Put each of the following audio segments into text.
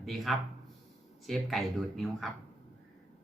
วัสดีครับ เชฟไก่ดูดนิ้วครับ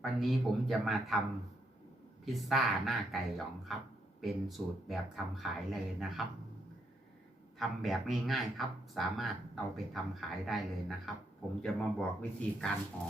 วันนี้ผมจะมาทำพิซซ่าหน้าไก่หยองครับ เป็นสูตรแบบทำขายเลยนะครับทำแบบง่ายๆครับ สามารถเอาไปทำขายได้เลยนะครับ ผมจะมาบอกวิธีการห่อ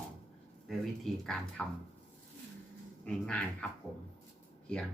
และวิธีการทำง่ายๆครับ ผมเพียง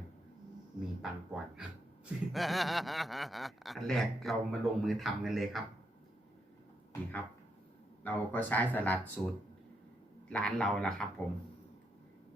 มีปังปอนครับอันแรกเรามาลงมือทำกันเลยครับ นี่ครับ เราก็ใช้สลัดสูตรร้านเราละครับผม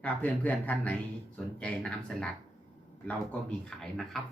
ถ้าเพื่อนๆท่านไหนสนใจน้ำสลัด เราก็มีขายนะครับ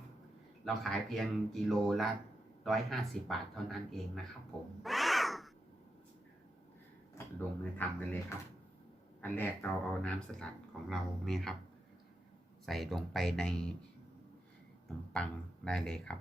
เราขายเพียงกิโลละร้อยห้าสิบบาทเท่านั้นเองนะครับผมลงมือทำกันเลยครับ อันแรกเราเอาน้ำสลัดของเราเนี่ยครับ ใส่ลงไปในขนมปังได้เลยครับ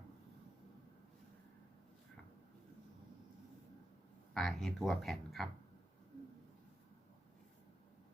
ปาให้ทั่วแผ่นครับ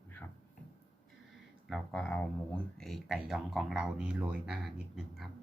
นะครับ เราก็เอาหมูไอไก่ยองของเรานี้โรยหน้านิดนึงครับ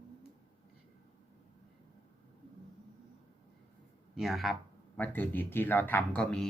เนี่ยครับ วัตถุดิบที่เราทำก็มี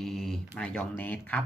มายองเนสครับ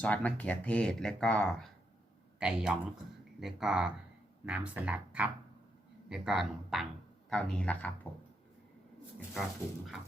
ซอสมะเขือเทศแล้วก็ไก่ยองแล้วก็น้ำสลัดครับ แล้วก็ขนมปังเท่านี้ละครับผม แล้วก็ถุงครับ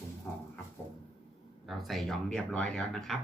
ถุงห่อครับผม เราใส่ยองเรียบร้อยแล้วนะครับ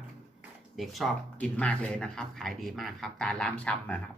เด็กชอบกินมากเลยนะครับ ขายดีมากครับ ตาล้ามช้ำนะครับ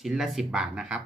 ชิ้นละสิบบาทนะครับ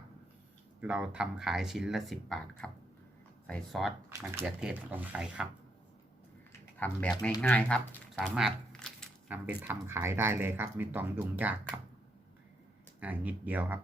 เราทำขายชิ้นละสิบบาทครับ ใส่ซอสมะเขือเทศลงไปครับทำแบบง่ายๆครับ สามารถนำไปทำขายได้เลยครับ ไม่ต้องยุ่งยากครับง่ายนิดเดียวครับ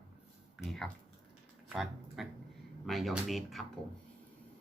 นี่ครับซอสมายองเนสครับผม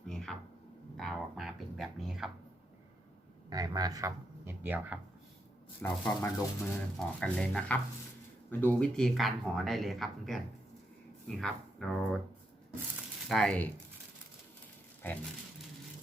นี่ครับ ดาวออกมาเป็นแบบนี้ครับ ง่ายมากครับนิดเดียวครับ เราก็มาลงมือห่อกันเลยนะครับ มาดูวิธีการห่อได้เลยครับเพื่อนๆนี่ครับ เราได้แผ่น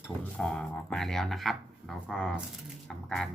ถุงห่อออกมาแล้วนะครับ เราก็ทำการ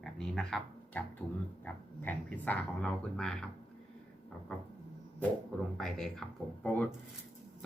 แบบนี้นะครับ จับถุงจับแผ่นพิซซ่าของเราขึ้นมาครับ เราก็โปะลงไปเลยครับ ผมโปะ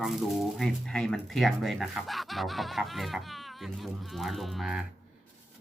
ต้องดูให้ให้มันเที่ยงด้วยนะครับ เราก็พับเลยครับ ดึงมุมหัวลงมา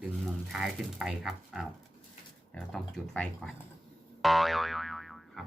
ดึงมุมท้ายขึ้นไปครับเอาเดี๋ยวต้องจุดไฟก่อนครับ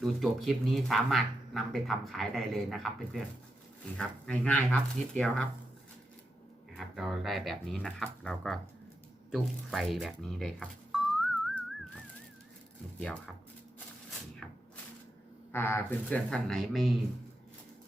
ดูจบคลิปนี้สามารถนำไปทำขายได้เลยนะครับเพื่อนๆนี่ครับง่ายๆครับ นิดเดียวครับนะครับ เราได้แบบนี้นะครับ เราก็จุไฟแบบนี้เลยครับนิดเดียวครับ ถ้าเพื่อนๆท่านไหนไม่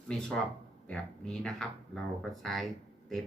ไม่ชอบแบบนี้นะครับ เราก็ใช้เต็ป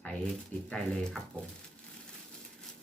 ใส่ติดได้เลยครับผม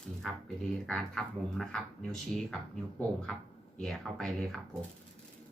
นี่ครับเป็นวิธีการทับมุมนะครับ นิ้วชี้กับนิ้วโป้งครับแย่เข้าไปเลยครับผม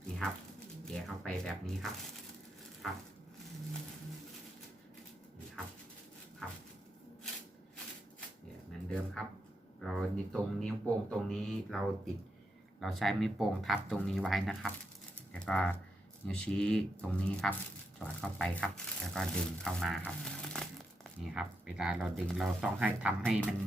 นี่ครับแย่เข้าไปแบบนี้ครับครับนี่ครับครับเนี่ยเหมือนเดิมครับ เราในตรงนิ้วโป้งตรงนี้เราติด เราใช้นิ้วโป้งทับตรงนี้ไว้นะครับ แล้วก็นิ้วชี้ตรงนี้ครับสอดเข้าไปครับ แล้วก็ดึงเข้ามาครับ นี่ครับ เวลาเราดึงเราต้องให้ทำให้มัน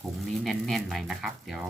ถุงนี้แน่นๆหน่อยนะครับ เดี๋ยว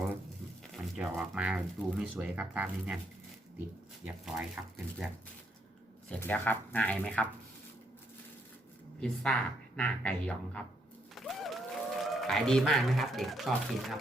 มันจะออกมาดูไม่สวยครับถ้าไม่แน่นติดเรียบร้อยครับเพื่อนๆเสร็จแล้วครับง่ายไหมครับ พิซซ่าหน้าไก่ยองครับขายดีมากนะครับ เด็กชอบกินครับ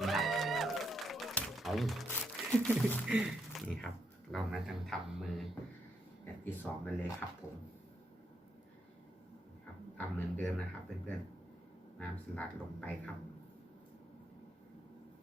นี่ครับ เอานี่ครับ เรามาทำทำมือแบบที่สองกันเลยครับผม ครับทำเหมือนเดิมนะครับเพื่อนๆน้ำสลัดลงไปครับ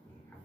นี่ครับ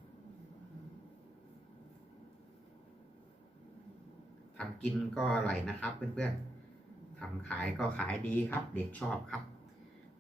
ทำกินก็อร่อยนะครับ เพื่อนๆทำขายก็ขายดีครับ เด็กชอบครับ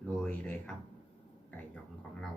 โรยเลยครับ ไก่หยองของเรา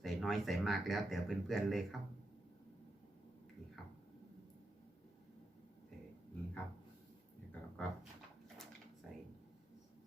ใส่น้อยใส่มากแล้วแต่เพื่อนๆเลยครับ นี่ครับใส่นี่ครับ แล้ว ก็ใส่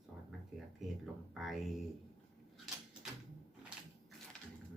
ซอสมะเขือเทศลงไป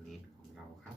นี้ของเราครับ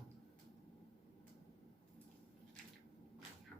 ครับ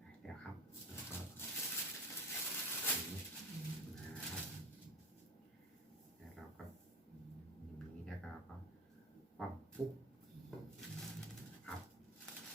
ได้แล้วครับแล้วก็นะครับแล้วเราก็อย่างนี้แล้วก็เราก็คว่ำปุ๊บครับ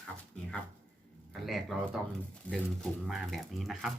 ครับนี่ครับขั้นแรกเราต้องดึงถุงมาแบบนี้นะครับ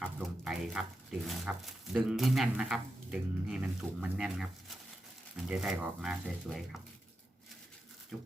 พับลงไปครับ ดึงครับ ดึงให้แน่นนะครับ ดึงให้มันถุงมันแน่นครับ มันจะได้ออกมาสวยๆครับ จุ๊บ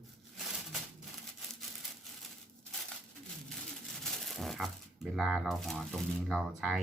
ครับ เวลาเราห่อตรงนี้เราใช้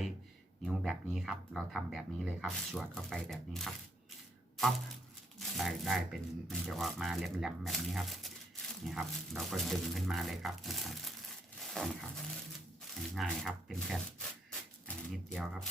นิ้วแบบนี้ครับ เราทำแบบนี้เลยครับสวดเข้าไปแบบนี้ครับป๊อปได้ได้เป็นมันจะออกมาแหลมๆแบบนี้ครับนี่ครับ เราก็ดึงขึ้นมาเลยครับนะครับนี่ครับง่ายๆครับเป็นแค่น นิดเดียวครับ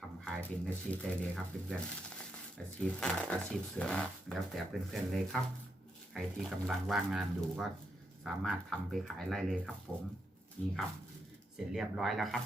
ทำขายเป็นอาชีพได้เลยครับเพื่อนๆอาชีพหลักอาชีพเสริมแล้วแต่เพื่อนๆเลยครับใครที่กำลังว่างงานอยู่ก็สามารถทำไปขายได้เลยครับ ผมนี่ครับ เสร็จเรียบร้อยแล้วครับ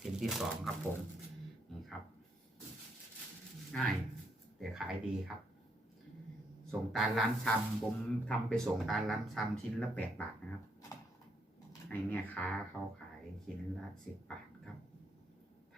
ชิ้นที่สองครับผมนี่ครับ ง่ายแต่ขายดีครับ ส่งตามร้านชำผมทำไปส่งตามร้านชำชิ้นละแปดบาทนะครับให้เนี่ยค้าเขาขายชิ้นละสิบบาท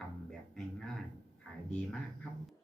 ทำแบบง่ายๆขายดีมากครับ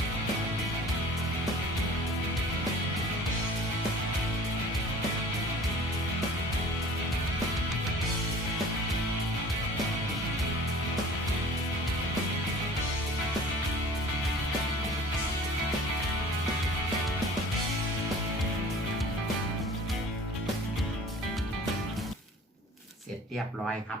ร็จเรียบร้อยครับ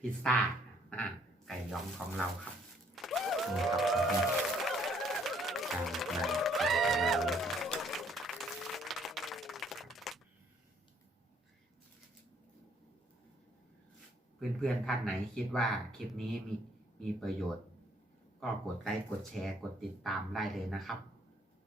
พิซซ่าอ่าไก่ยองของเราครับนี่ครับทานมาทานมาเลยครับเพื่อนๆท่านไหนคิดว่าคลิปนี้มีมีประโยชน์ ก็กดไลค์กดแชร์กดติดตามได้เลยนะครับ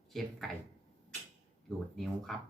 เชฟไก่ดูดนิ้วครับ